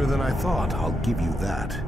longer than I thought, I'll give you that.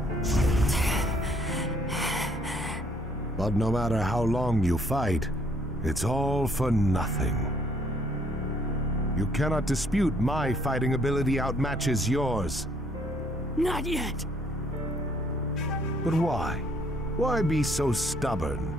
But no matter how long you fight, it's all for nothing. You cannot dispute my fighting ability outmatches yours. Not yet. But why? Why be so stubborn?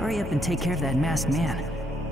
Hurry up and take care of that masked man.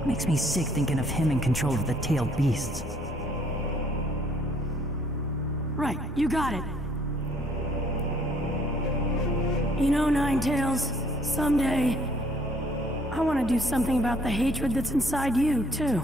Makes me sick thinking of him in control of the tailed beasts. Right, you got it. You know, Nine Tails, someday, I want to do something about the hatred that's inside you, too.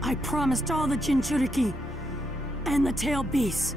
I promised all the Jinchuriki and the tail beasts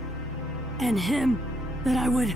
and him that I would.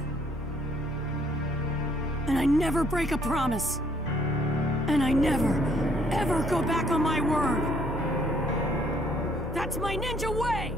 And I never break a promise. And I never, ever go back on my word. That's my ninja way!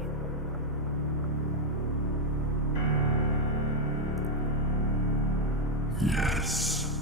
Yes.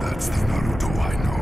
That's the Naruto I know.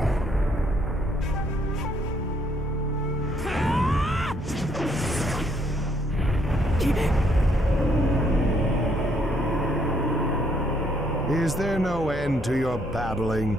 Is there no end to your babbling?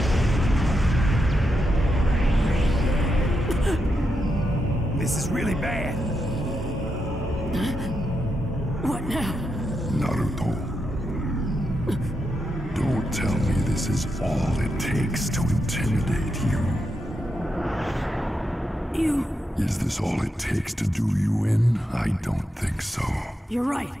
Is this all it takes to do you in? I don't think so. You're right.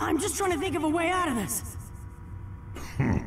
I'm just trying to think of a way out of this. Hmm.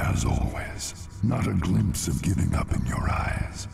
As always, not a glimpse of giving up in your eyes.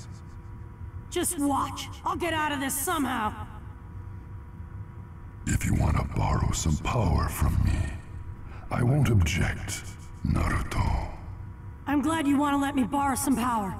Just watch. I'll get out of this somehow. If you want to borrow some power from me, I won't object, Naruto. I'm glad you want to let me borrow some power.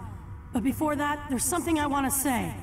But before that, there's something I want to say.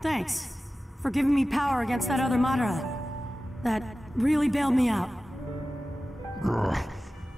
Thanks for giving me power against that other Madara. That really bailed me out. Ugh,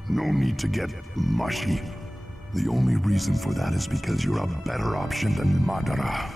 no need to get mushy. The only reason for that is because you're a better option than Madara.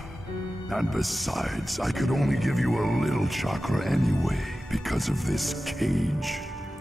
And besides, I could only give you a little chakra anyway, because of this cage.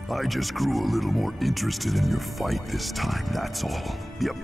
I just grew a little more interested in your fight this time, that's all. Yep,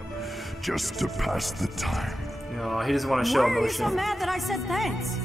just to pass the time. No, he doesn't want to show Why are you so mad that I said thanks?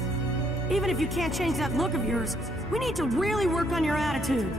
Even if you can't change that look of yours, we need to really work on your attitude.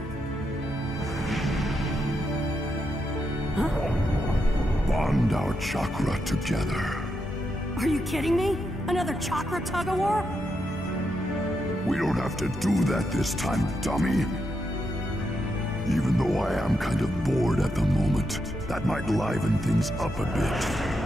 Huh? Bond our chakra together. Are you kidding me? Another chakra tug-of-war? We don't have to do that this time, dummy. Even though I am kind of bored at the moment, that might liven things up a bit.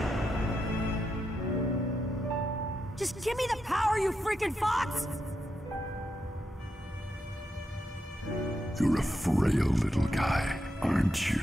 Power, you freaking fox! You're a frail little guy, aren't you?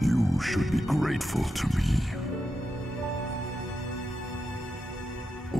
You should be grateful to me.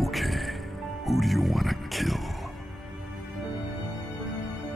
Okay, who do you want to kill?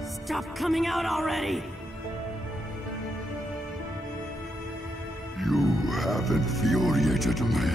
Stop coming out already! You have infuriated me,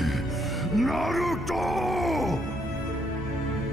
Naruto!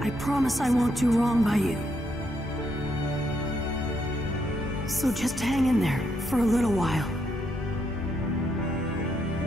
I promise I won't do wrong by you. So just hang in there for a little while.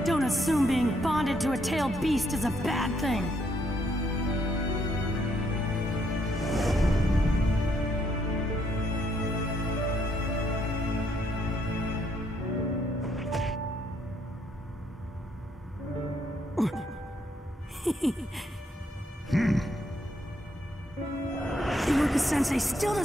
Don't assume being bonded to a tailed beast is a bad thing.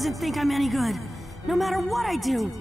Doesn't think I'm any good, no matter what I do.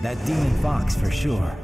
That demon fox for sure.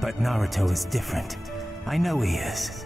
But Naruto is different. I know he is.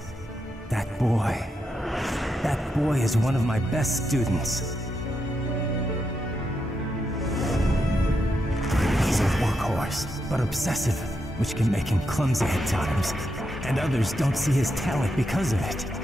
That boy. That boy is one of my best students. He's a workhorse, but obsessive, which can make him clumsy at times. And others don't see his talent because of it.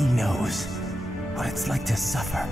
He knows what it's like to suffer.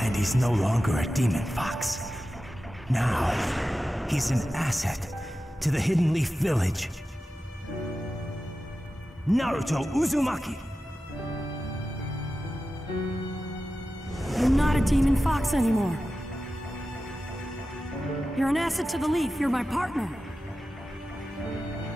And he's no longer a demon fox. Now, he's an asset to the Hidden Leaf Village. Naruto Uzumaki! You're not a demon fox anymore. You're an asset to the leaf. You're my partner.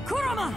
Kurama!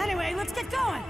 Anyway, let's get going.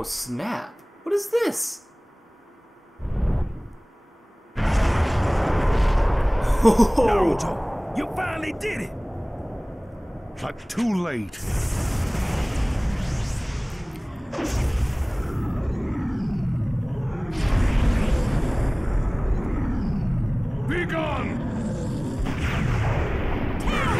Oh, snap. What is this? Naruto, you finally did it! But too late.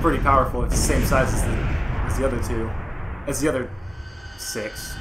Pretty powerful. It's the same size as the, as the other two. As the other six.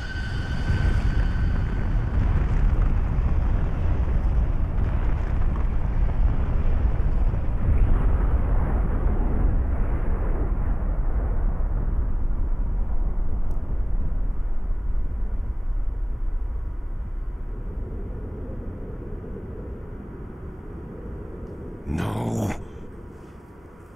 No.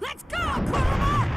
Let's go, Kurama!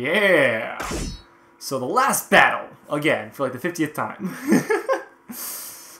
Yeah! So the last battle, again, for like the 50th time.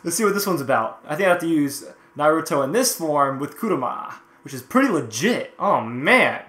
Let's see what this one's about. I think I have to use Naruto in this form with Kurama, which is pretty legit. Oh man!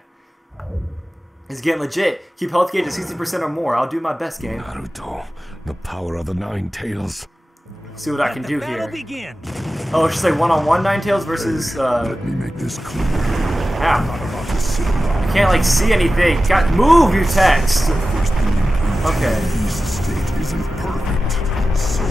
It's getting legit. Keep health gauge at 60% or more. I'll do my best, game. Naruto, the power of the Nine Tails. See what I can do here. begin! Oh, it's just like one-on-one Nine Tails versus, uh, Let me make this clear. Ow. Not about to sit around. I can't like see anything. Got move your text. First thing you can Okay. This state isn't perfect. So,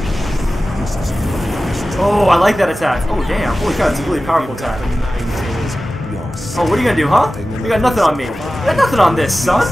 this is your last Oh, I like that attack. Oh damn! Holy cow, it's a really powerful attack. Oh, what are you gonna do, huh? You got nothing on me. You got nothing on this, son.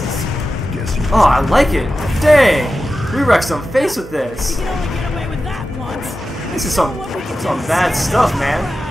Oh, I like it. Dang! We wrecked some face with this. You can only get away with that once. This is some some bad stuff, man.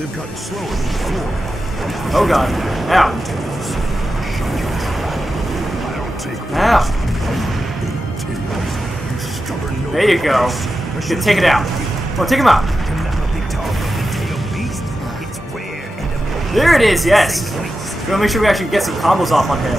They've gotten slower than before. Oh god. Ow. Ow. There you go. Good, take it out. On, take him out. There it is, yes. We wanna make sure we actually get some combos off on him.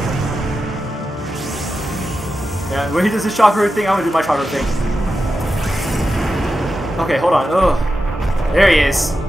Yeah, when he does his chakra thing, I'm gonna do my chakra thing. Okay, hold on. Ugh. There he is.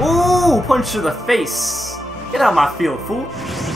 Ooh, punch to the face. Get out of my field, fool.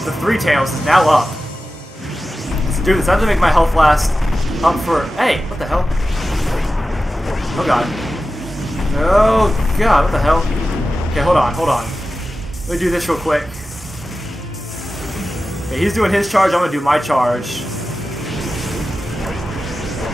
The three tails is now up. Let's do this. I have to make my health last up for. Hey, what the hell? Oh god. Oh god, what the hell? Okay, hold on, hold on. Let me do this real quick. Okay, he's doing his charge, I'm gonna do my charge.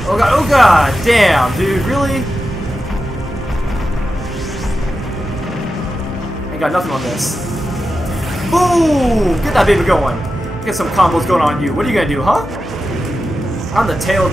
Oh god, oh god, damn, dude, really? Ain't got nothing on this. Boom! Get that baby going. Get some combos going on you. What are you gonna do, huh? On the tail.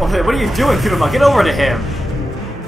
Oh, hey, what are you doing, Kurama? Get over to him.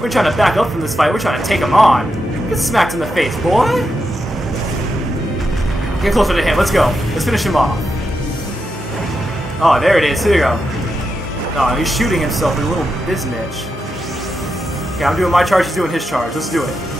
We're trying to back up from this fight. We're trying to take him on. Get smacked in the face, boy. Get closer to him. Let's go. Let's finish him off. Oh, there it is. Here you go. Oh, he's shooting himself, in a little biznitch. Okay, I'm doing my charge. He's doing his charge. Let's do it.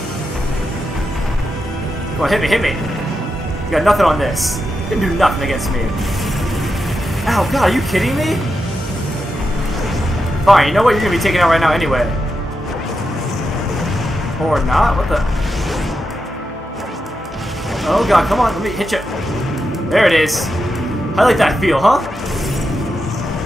Come on, hit me, hit me. You got nothing on this. You can do nothing against me. Ow, God, are you kidding me? Fine, you know what? You're gonna be taken out right now anyway. Or not? What the? Oh god, come on, let me hit you. There it is. I like that feel, huh?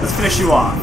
Let's finish you off.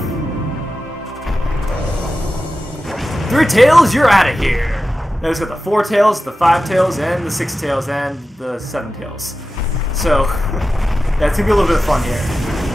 Three tails, you're out of here. Now he's got the four tails, the five tails, and the six tails, and the seven tails. So, yeah, gonna be a little bit of fun here.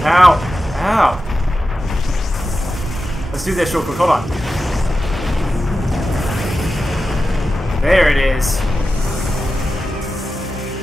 Ow! Ow! Let's do this real quick, hold on. There it is.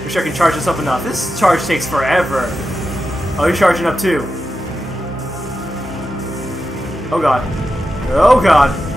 Wish I could charge this up enough. This charge takes forever. Oh, you're charging up too. Oh god. Oh god.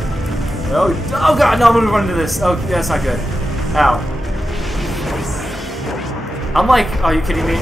Oh, oh god, no, I'm gonna run into this. Oh, that's not good. Ow. I'm like, are you kidding me?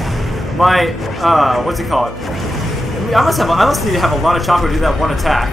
My, uh, what's it called? I must have, I must need to have a lot of chocolate to do that one attack.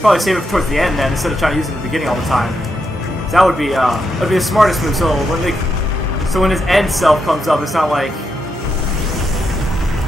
Probably save it towards the end then, instead of trying to use it in the beginning all the time. That would be, uh, that'd be the smartest move. So when they, so when his end self comes up, it's not like,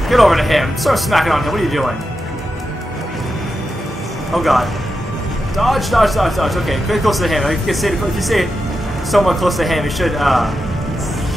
get over to him, start smacking on him. What are you doing? Oh god. Dodge, dodge, dodge, dodge. Okay, get close to him. If you stay, if you stay somewhat close to him, it should uh,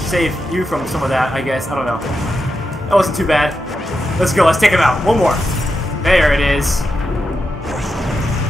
save you from some of that, I guess. I don't know. That wasn't too bad. Let's go. Let's take him out. One more. There it is.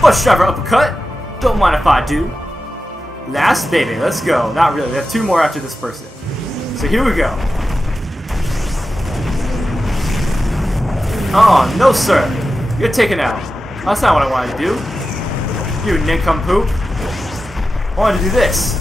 Bus driver uppercut. Don't mind if I do. Last baby. Let's go. Not really. We have two more after this person. So here we go. Oh, no sir. You're taken out. That's not what I wanted to do. You nincompoop. I wanted to do this.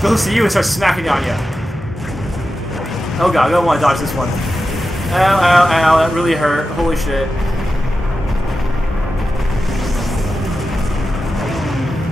Go close to you and start smacking on you. Oh god, I don't want to dodge this one. Ow, ow, ow, that really hurt. Holy shit.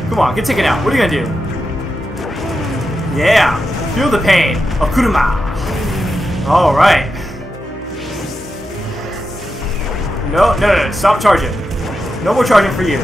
Come on, get taken out. What are you gonna do? Yeah, feel the pain of Kuruma. Alright. No, no, no, no, stop charging. No more charging for you.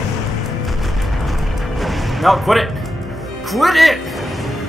No, quit it. Quit it!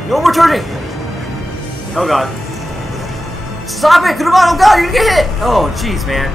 No more charging! Oh god. Stop it! Kuruma, oh god, you're gonna get hit! Oh, jeez, man.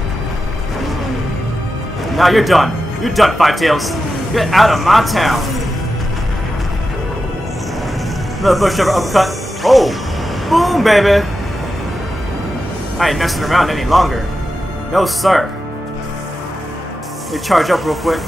Now you're done. You're done, Five Tails. Get out of my town. Another bush over. Oh! Boom, baby! I ain't messing around any longer. No, sir. They charge up real quick.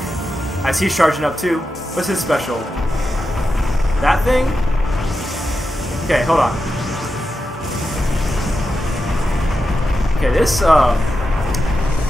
As he's charging up too. What's his special? That thing? Okay, hold on. Okay, this, uh...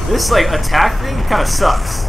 This, like, attack thing kind of sucks.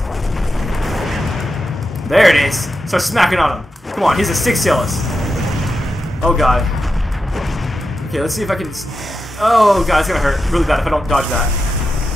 There it is. Start smacking on him. Come on, he's a six tailist. Oh god. Okay, let's see if I can... Oh god, it's gonna hurt really bad if I don't dodge that.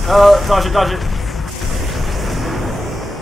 Oh, dodge it, dodge it.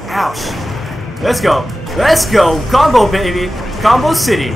Ouch. Let's go. Let's go. Combo, baby. Combo City.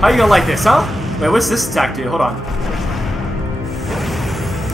How you gonna like this, huh? Wait, what's this attack do? Hold on.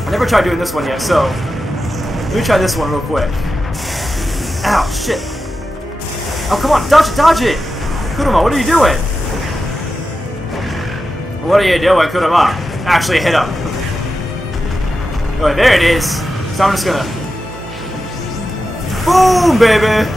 I never tried doing this one yet, so... Let me try this one real quick. Ow, shit. Oh, come on, dodge it, dodge it! Kuruma, what are you doing? What are you doing, Kuruma? Actually hit him. Oh, there it is. So I'm just gonna... Boom, baby!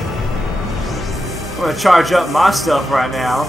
I'm gonna charge up my stuff right now.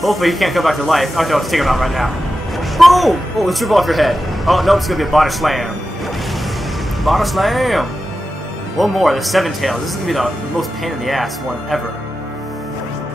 Hopefully he can't come back to life. No, let's take him out right now. Boom! Oh, let's rip off your head. Oh, nope, it's gonna be a body slam. Body slam! One more, the seven tails. This is gonna be the most pain in the ass one ever.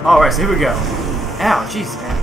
Alright, so here we go. Ow, jeez, man.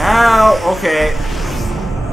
Ow, okay.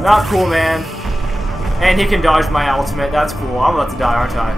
Not cool, man. And he can dodge my ultimate. That's cool. I'm about to die, aren't I?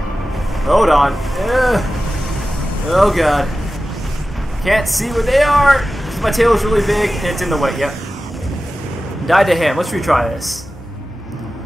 Hold on. Ugh. Oh, God. Can't see where they are. My tail is really big, and it's in the way. Yep. Died to him. Let's retry this.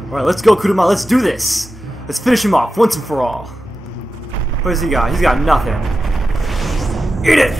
Alright, let's go, Kuruma. Let's do this. Let's finish him off once and for all. What has he got? He's got nothing. Eat it!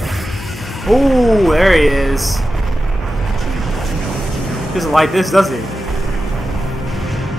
Oh, there he is. He doesn't like this, does he?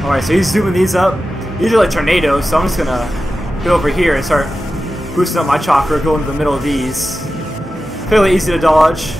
Alright, so he's zooming these up. These are like tornadoes, so I'm just gonna go over here and start boosting up my chakra, go into the middle of these. Fairly easy to dodge.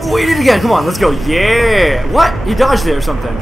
Oh, he did it again! Come on, let's go. Yeah! What? He dodged it or something.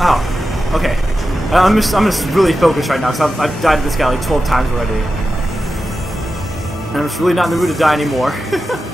Ow. Okay. Uh, I'm just I'm just really focused right now because I've, I've died to this guy like 12 times already. And I'm just really not in the mood to die anymore.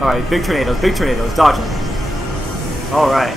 Alright, big tornadoes, big tornadoes, dodging. Alright.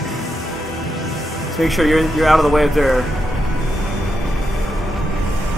Just make sure you're you're out of the way of their.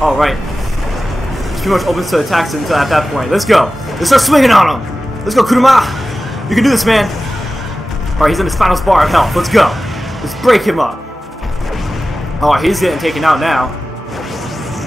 All right. It's pretty much opens to attacks until at that point. Let's go. Let's start swinging on him. Let's go, Kuruma. You can do this, man. All right, he's in his final bar of health. Let's go. Let's break him up. Oh, he's getting taken out now.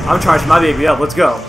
I'm charging my baby up. Let's go.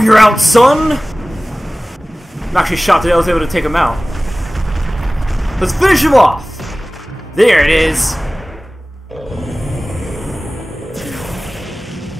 Oh, you're out, son! I'm actually shocked that I was able to take him out. Let's finish him off! There it is!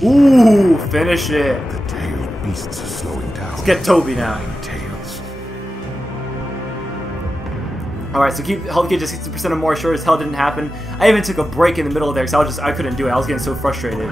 Ooh, finish it. The tailed beasts are slowing down. Let's get Tobi now. Alright, so keep health gauge at 60% or more. Sure as hell didn't happen. I even took a break in the middle of there because I was just I couldn't do it. I was getting so frustrated.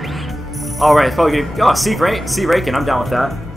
Alright, probably gonna oh see Ray see Raken, I'm down with that.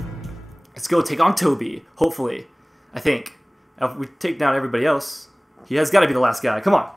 Let's go take on Tobi, hopefully. I think. If we take down everybody else, he has gotta be the last guy. Come on.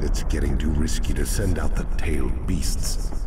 It's getting too risky to send out the tailed beasts.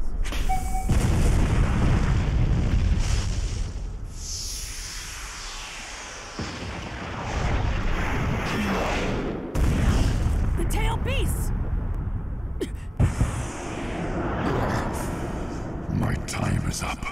Time up.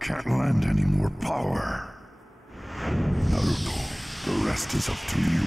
Can't lend any more power. Naruto, the rest is up to you.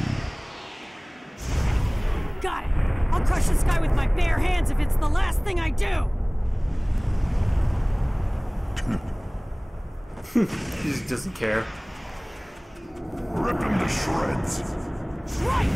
Got it! I'll crush this guy with my bare hands if it's the last thing I do! He just doesn't care. Rip him to shreds. Right!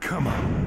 Come on.